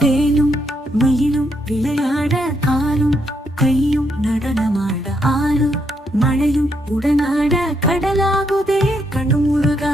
வேலும் மயிலும் விளையாட ஆளும் கையும் நடனமாட ஆறு மழையும் உடனாட கடலாகுதே. கண்ணும் முருகா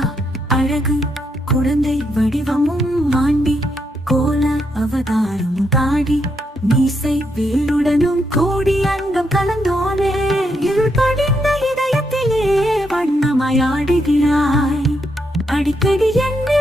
அழகு குழந்தை வடிவமும் மாண்டி கோல அவதாரம் தாடி மீசை வேலுடனும் கோடி அங்கம் கலந்தோனே. இருள் படிந்த இதயத்திலே வண்ணமாயாடுகிறாய் அடிக்கடி என்ன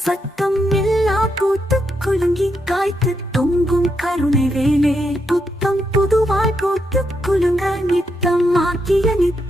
சத்தம் எல்லா கூத்து குலுங்கி காய்த்து தொங்கும் கருணை வேலே புத்தம் புதுவாய் கூத்து குலுங்க நித்தம் ஆக்கிய நித்தம்